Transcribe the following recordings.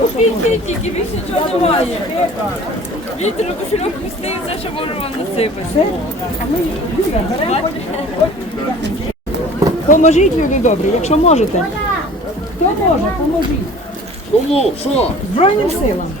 Купіть тільки більше нічого немає. Вітер кошельок пустився, що може вам насипати. Поможіть, люди добрі, якщо можете. Хто може, поможіть. Кому? Що? Збройним силам.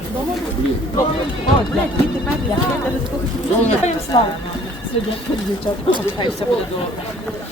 От, блядь, діти медики, Героям слава. Сьогодні дівчата. Хай все.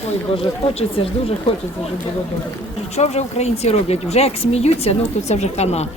Ой, Боже, хочеться ж, дуже хочеться, щоб було добре. Що вже українці роблять? Вже як сміються, ну то це вже хана.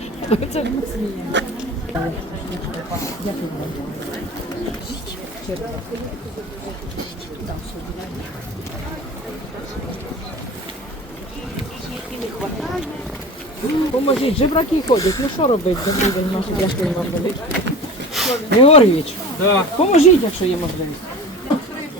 Це ми сміємо. Дякую вам. Поможіть, жебраки ходять. Ну що робити? Добрий день, Маша, дякую вам велике. Георгійович, поможіть, якщо є можливість.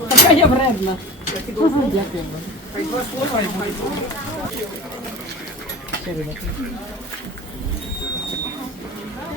Така я вредна. Дякую вам.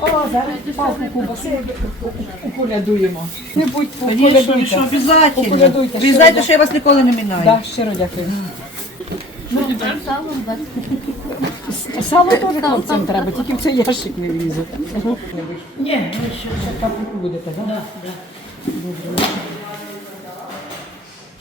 О, зараз палку кубаси уколядуємо. Не будь уколядуйте. Обязательно. Уколядуйте. Ви знаєте, що я вас ніколи не минаю. Так, щиро дякую. С- Сало теж хлопцям треба, тільки в цей ящик не влізе. Ні, ви ще капельку будете, так? Так, так.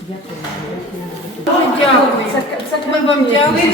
Дякую. Ми вам дякуємо.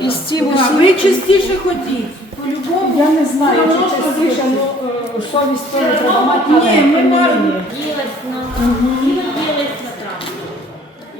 і стів А усі. Ви частіше ходіть. По-любому. Я не знаю, чи частіше, е, совість теж треба мати. але Ні, ми тим не маємо. менше.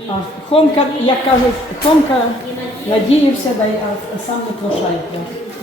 А Хомка, як кажуть, Хомка надіявся, да, й- а сам не плашає.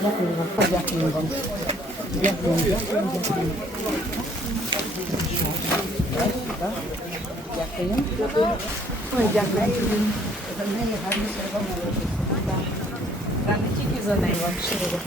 Дякую вам. Дякую вам. Дякую, дякую, дякую. Дякую. Ой, дякую. Та не тільки за неї вам щиро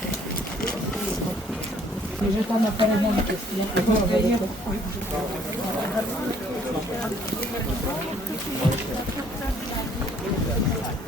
вже там на перемонки. Дякую.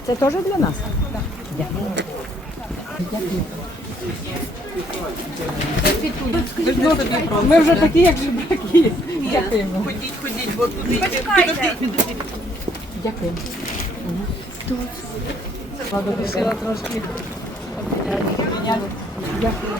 Це теж для нас? Так. Дякую. Дякую. Ми вже такі, як жебраки. Дякуємо. Ходіть, ходіть, бо туди. Дякую. Ладно, пішла трошки. Дякую.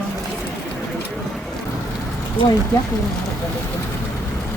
Ой, дякую.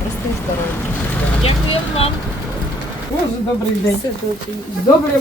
Рости здоров'я. Дякую вам. Боже, добрий день. З добрим,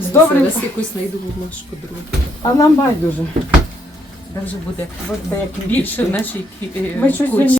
з добрим, Зараз якусь знайду бумажку другу. а нам байдуже. Вже буде більше в нашій е, Ми щось кучі.